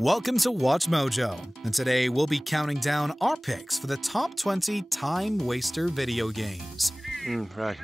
Welcome to Watch Mojo, and today we'll be counting down our picks for the top 20 time waster video games. Mm, right.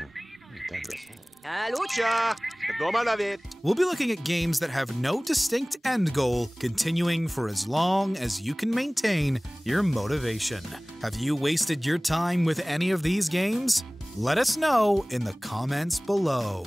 We'll be looking at games that have no distinct end goal, continuing for as long as you can maintain your motivation. Have you wasted your time with any of these games? Let us know in the comments below.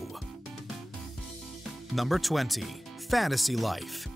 Number 20 Fantasy Life.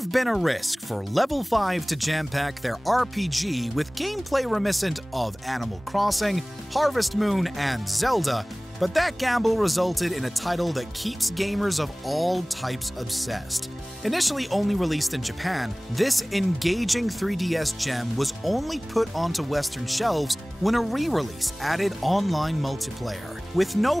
Been a risk for Level 5 to jam pack their RPG with gameplay reminiscent of Animal Crossing, Harvest Moon, and Zelda, but that gamble resulted in a title that keeps gamers of all types obsessed. Initially only released in Japan, this engaging 3DS gem was only put onto Western shelves when a re release added online multiplayer. With no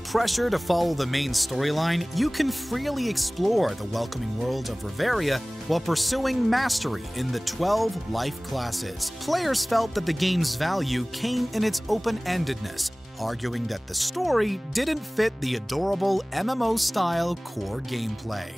pressure to follow the main storyline, you can freely explore the welcoming world of Reveria while pursuing mastery in the 12 life classes. Players felt that the game's value came in its open endedness, arguing that the story didn't fit the adorable MMO style core gameplay.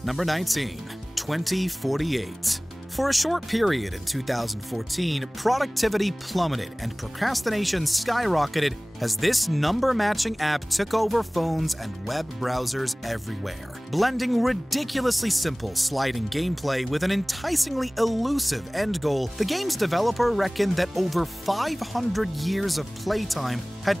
Number 19, 2048. For a short period in 2014, productivity plummeted and procrastination skyrocketed as this number matching app took over phones and web browsers everywhere. Blending ridiculously simple sliding gameplay with an enticingly elusive end goal, the game's developer reckoned that over 500 years of playtime had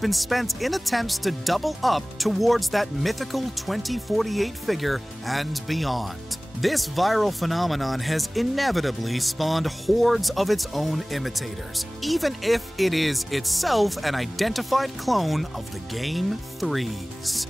been spent in attempts to double up towards that mythical 2048 figure and beyond. This viral phenomenon has inevitably spawned hordes of its own imitators, even if it is itself an identified clone of the game Threes.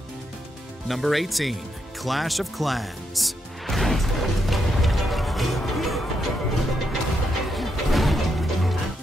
Number 18 Clash of Clans.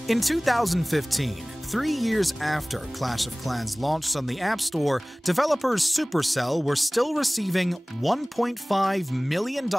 In 2015, Three years after Clash of Clans launched on the App Store, developers Supercell were still receiving $1.5 million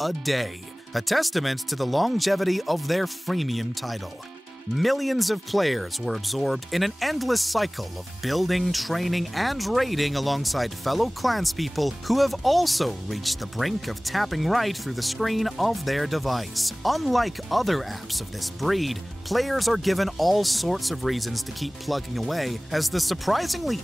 a day, a testament to the longevity of their freemium title. Millions of players were absorbed in an endless cycle of building, training, and raiding alongside fellow clanspeople who have also reached the brink of tapping right through the screen of their device. Unlike other apps of this breed, players are given all sorts of reasons to keep plugging away, as the surprisingly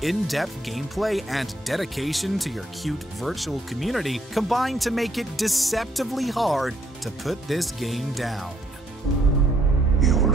in-depth gameplay and dedication to your cute virtual community combine to make it deceptively hard to put this game down.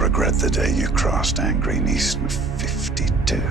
Regret the day you crossed Angry Neeson 52. Angry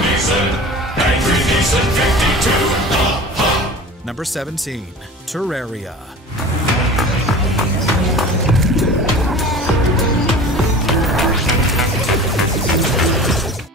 Neeson, Angry Neeson 52. Ha, ha. Number 17, Terraria.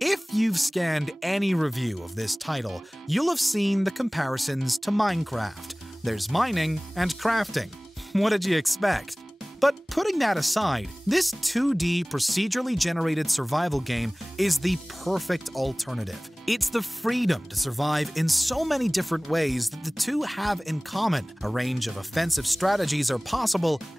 If you've scanned any review of this title, you'll have seen the comparisons to Minecraft. There's mining and crafting. What did you expect? But putting that aside, this 2D procedurally generated survival game is the perfect alternative. It's the freedom to survive in so many different ways that the two have in common. A range of offensive strategies are possible,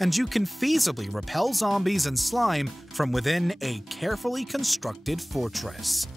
and you can feasibly repel zombies and slime from within a carefully constructed fortress.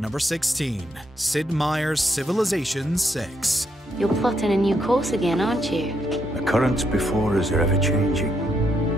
Number 16, Sid Meier's Civilization 6. You're plotting a new course again, aren't you? The currents before us are ever changing.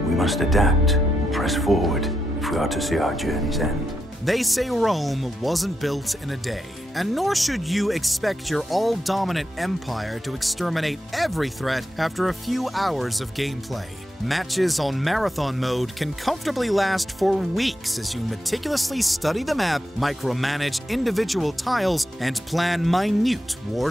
We must adapt, and press forward, if we are to see our journey's end. They say Rome wasn't built in a day, and nor should you expect your all dominant empire to exterminate every threat after a few hours of gameplay. Matches on marathon mode can comfortably last for weeks as you meticulously study the map, micromanage individual tiles, and plan minute war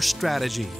strategy.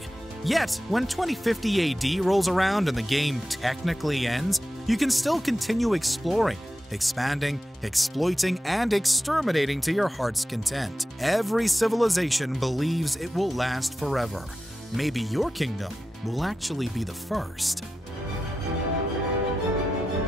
Yet, when 2050 AD rolls around and the game technically ends, you can still continue exploring, expanding, exploiting, and exterminating to your heart's content. Every civilization believes it will last forever. Maybe your kingdom will actually be the first.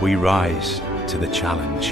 We rise to the challenge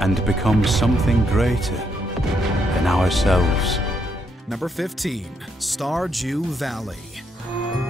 and become something greater than ourselves. Number 15, Stardew Valley.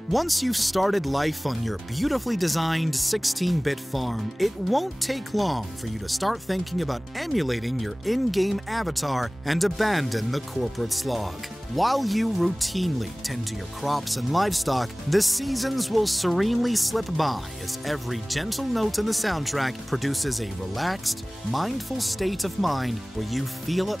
Once you've started life on your beautifully designed 16-bit farm, it won't take long for you to start thinking about emulating your in-game avatar and abandon the corporate slog. While you routinely tend to your crops and livestock, the seasons will serenely slip by as every gentle note in the soundtrack produces a relaxed, mindful state of mind where you feel at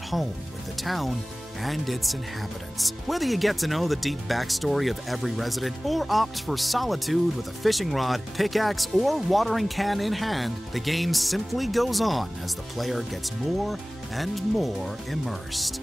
home with the town and its inhabitants. Whether you get to know the deep backstory of every resident or opt for solitude with a fishing rod, pickaxe, or watering can in hand, the game simply goes on as the player gets more and more immersed.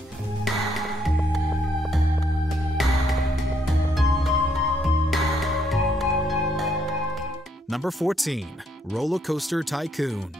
Number 14, Roller Coaster Tycoon.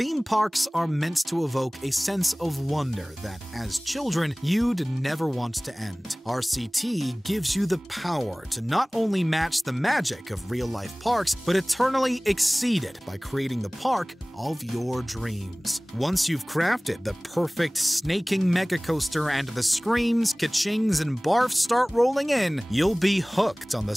Theme parks are meant to evoke a sense of wonder that, as children, you'd never want to end. RCT gives you the power to not only match the magic of real life parks, but eternally exceed it by creating the park of your dreams. Once you've crafted the perfect snaking mega coaster and the screams, kachings, and barfs start rolling in, you'll be hooked on the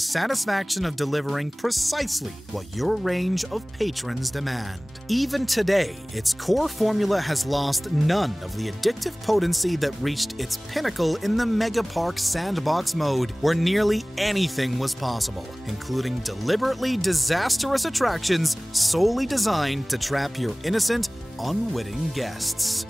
satisfaction of delivering precisely what your range of patrons demand. Even today, its core formula has lost none of the addictive potency that reached its pinnacle in the Mega Park sandbox mode, where nearly anything was possible, including deliberately disastrous attractions solely designed to trap your innocent, unwitting guests.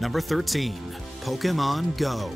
Number 13, Pokemon Go.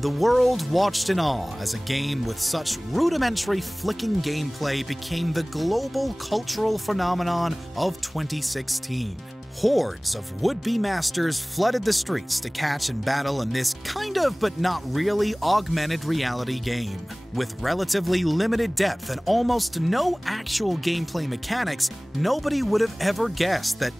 The world watched in awe as a game with such rudimentary flicking gameplay became the global cultural phenomenon of 2016. Hordes of would-be masters flooded the streets to catch and battle in this kind of but not really augmented reality game. With relatively limited depth and almost no actual gameplay mechanics, nobody would have ever guessed that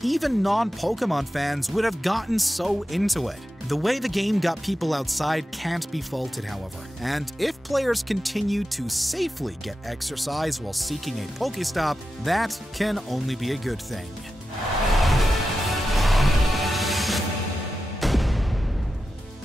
even non-Pokemon fans would have gotten so into it. The way the game got people outside can't be faulted, however, and if players continue to safely get exercise while seeking a Pokestop, that can only be a good thing.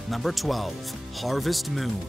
Number 12, Harvest Moon.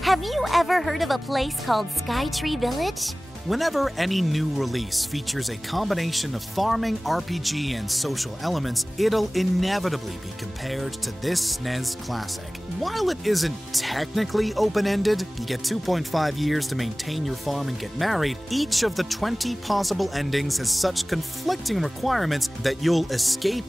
Have you ever heard of a place called Skytree Village? Whenever any new release features a combination of farming, RPG, and social elements, it'll inevitably be compared to this SNES classic. While it isn't technically open-ended, you get 2.5 years to maintain your farm and get married, each of the 20 possible endings has such conflicting requirements that you'll escape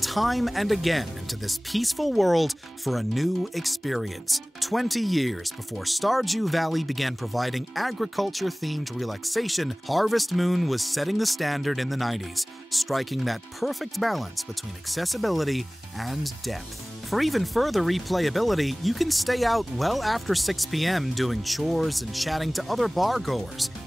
time and again into this peaceful world for a new experience. 20 years before Stardew Valley began providing agriculture-themed relaxation, Harvest Moon was setting the standard in the 90s, striking that perfect balance between accessibility and depth. For even further replayability, you can stay out well after 6 p.m. doing chores and chatting to other bargoers.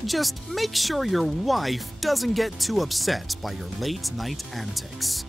Just make sure your wife doesn't get too upset by your late night antics.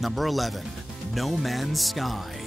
Number 11. No Man's Sky.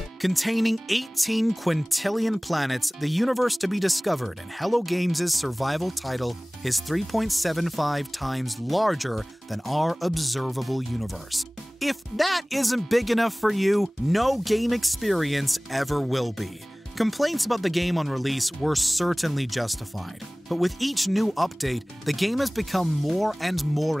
Containing 18 quintillion planets, the universe to be discovered in Hello Games' survival title is 3.75 times larger than our observable universe. If that isn't big enough for you, no game experience ever will be. Complaints about the game on release were certainly justified, but with each new update, the game has become more and more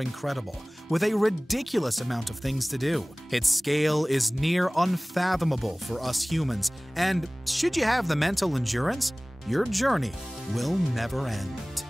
incredible, with a ridiculous amount of things to do. Its scale is near unfathomable for us humans, and should you have the mental endurance, your journey will never end.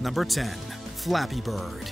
Number 10. Flappy Bird.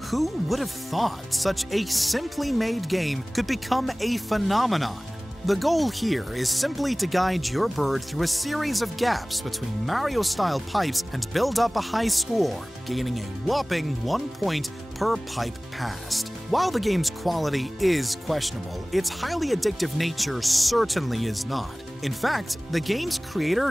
Who would have thought such a simply made game could become a phenomenon? The goal here is simply to guide your bird through a series of gaps between Mario style pipes and build up a high score, gaining a whopping one point per pipe passed. While the game's quality is questionable, its highly addictive nature certainly is not. In fact, the game's creator,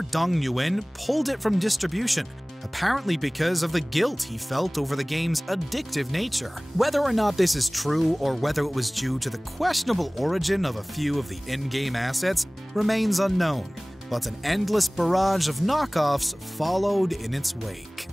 Dong Nguyen, pulled it from distribution, apparently because of the guilt he felt over the game's addictive nature. Whether or not this is true or whether it was due to the questionable origin of a few of the in-game assets remains unknown, but an endless barrage of knockoffs followed in its wake.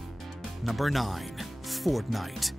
Number 9. Fortnite.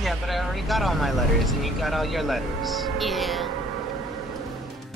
Yeah, but I already got all my letters, and you got all your letters. Yeah.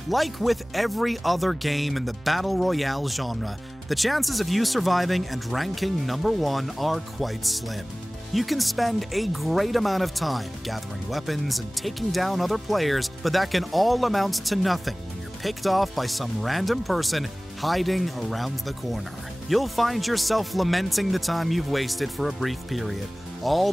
Like with every other game in the Battle Royale genre, the chances of you surviving and ranking number one are quite slim. You can spend a great amount of time gathering weapons and taking down other players, but that can all amount to nothing when you're picked off by some random person hiding around the corner. You'll find yourself lamenting the time you've wasted for a brief period, all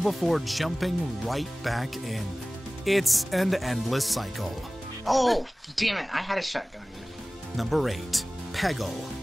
before jumping right back in. It's an endless cycle. Oh, damn it! I had a shotgun. Number 8. Peggle.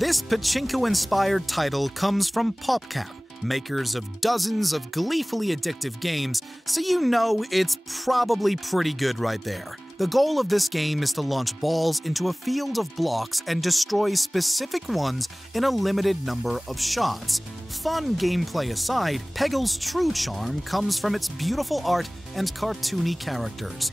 This pachinko inspired title comes from PopCap, makers of dozens of gleefully addictive games, so you know it's probably pretty good right there. The goal of this game is to launch balls into a field of blocks and destroy specific ones in a limited number of shots. Fun gameplay aside, Peggle's true charm comes from its beautiful art and cartoony characters.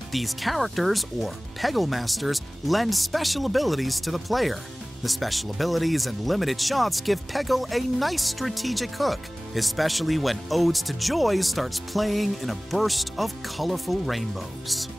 These characters, or Peggle Masters, lend special abilities to the player. The special abilities and limited shots give Peggle a nice strategic hook, especially when Odes to Joy starts playing in a burst of colorful rainbows.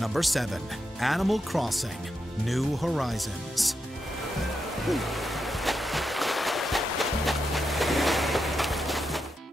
Number 7. Animal Crossing New Horizons.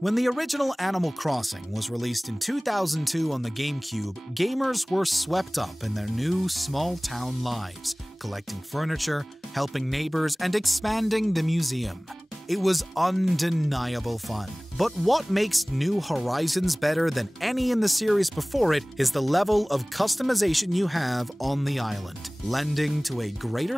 When the original Animal Crossing was released in 2002 on the GameCube, gamers were swept up in their new small town lives, collecting furniture, helping neighbors, and expanding the museum. It was undeniable fun. But what makes New Horizons better than any in the series before it is the level of customization you have on the island, lending to a greater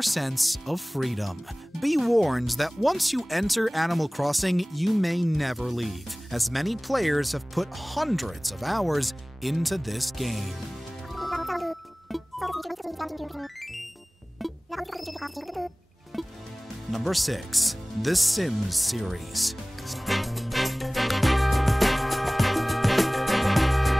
sense of freedom. Be warned that once you enter Animal Crossing, you may never leave, as many players have put hundreds of hours into this game. Number 6. The Sims series.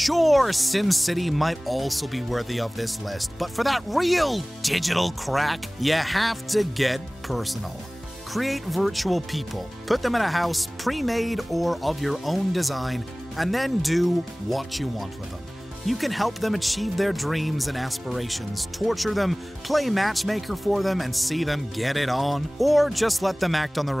Sure, SimCity might also be worthy of this list, but for that real digital crack, you have to get personal. Create virtual people, put them in a house pre made or of your own design, and then do what you want with them. You can help them achieve their dreams and aspirations, torture them, play matchmaker for them, and see them get it on, or just let them act on their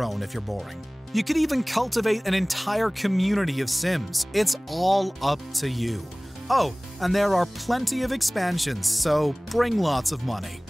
own if you're boring. You could even cultivate an entire community of Sims. It's all up to you. Oh, and there are plenty of expansions, so bring lots of money.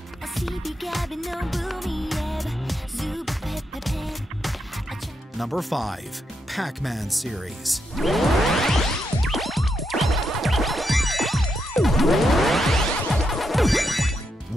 Number 5. Pac-Man series.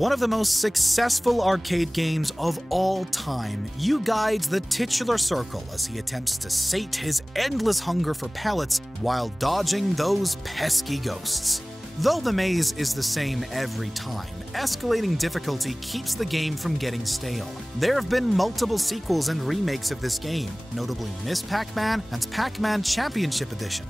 One of the most successful arcade games of all time, you guides the titular circle as he attempts to sate his endless hunger for pellets while dodging those pesky ghosts. Though the maze is the same every time, escalating difficulty keeps the game from getting stale. There have been multiple sequels and remakes of this game, notably Miss Pac-Man and Pac-Man Championship Edition,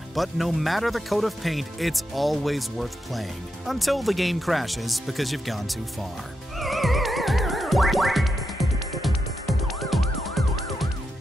but no matter the coat of paint, it's always worth playing, until the game crashes because you've gone too far.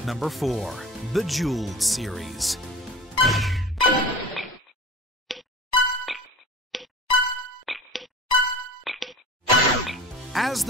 Number 4. Bejeweled series.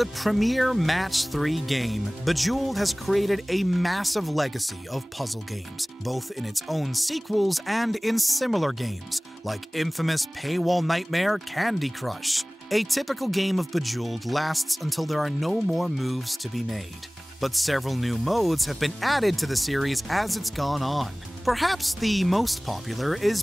The premier Match 3 game, Bejeweled has created a massive legacy of puzzle games, both in its own sequels and in similar games, like infamous Paywall Nightmare Candy Crush. A typical game of Bejeweled lasts until there are no more moves to be made. but several new modes have been added to the series as it's gone on. Perhaps the most popular is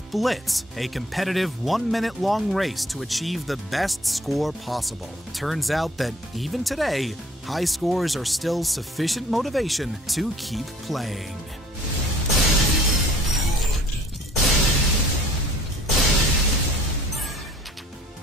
Blitz, a competitive one minute long race to achieve the best score possible. Turns out that even today, high scores are still sufficient motivation to keep playing.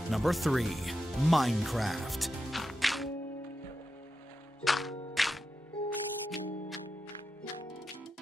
Number 3. Minecraft.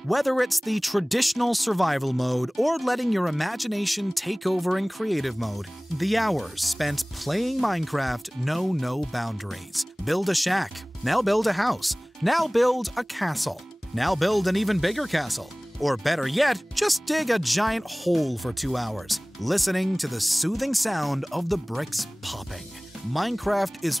Whether it's the traditional survival mode or letting your imagination take over in creative mode, the hours spent playing Minecraft know no boundaries. Build a shack, now build a house, now build a castle, now build an even bigger castle. Or better yet, just dig a giant hole for two hours, listening to the soothing sound of the bricks popping. Minecraft is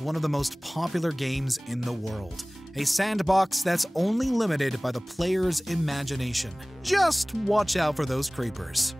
one of the most popular games in the world a sandbox that's only limited by the player's imagination. Just watch out for those creepers.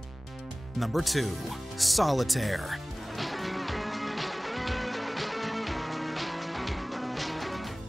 Number 2. Solitaire.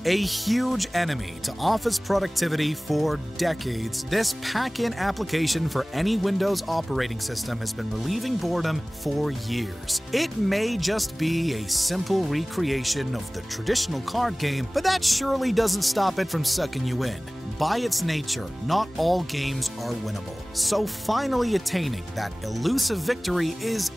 A huge enemy to office productivity for decades, this pack-in application for any Windows operating system has been relieving boredom for years. It may just be a simple recreation of the traditional card game, but that surely doesn't stop it from sucking you in. By its nature, not all games are winnable, so finally attaining that elusive victory is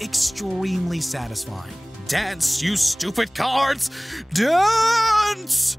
extremely satisfying. Dance, you stupid cards! Dance!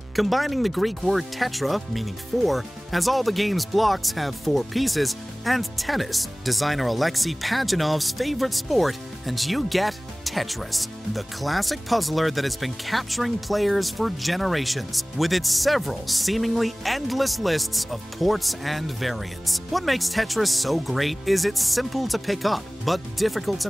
Combining the Greek word tetra, meaning four, as all the game's blocks have four pieces, and tennis, designer Alexei Pajitnov's favorite sport, and you get Tetris, the classic puzzler that has been capturing players for generations, with its several seemingly endless lists of ports and variants. What makes Tetris so great is its simple to pick up, but difficult to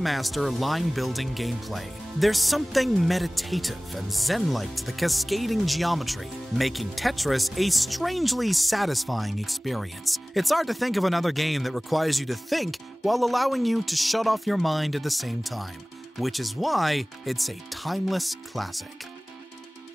master line building gameplay. There's something meditative and zen-like to the cascading geometry, making Tetris a strangely satisfying experience. It's hard to think of another game that requires you to think while allowing you to shut off your mind at the same time, which is why it's a timeless classic.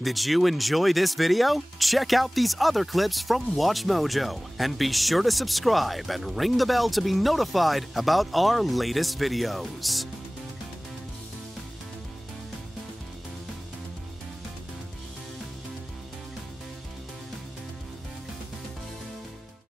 Did you enjoy this video? Check out these other clips from WatchMojo, and be sure to subscribe and ring the bell to be notified about our latest videos.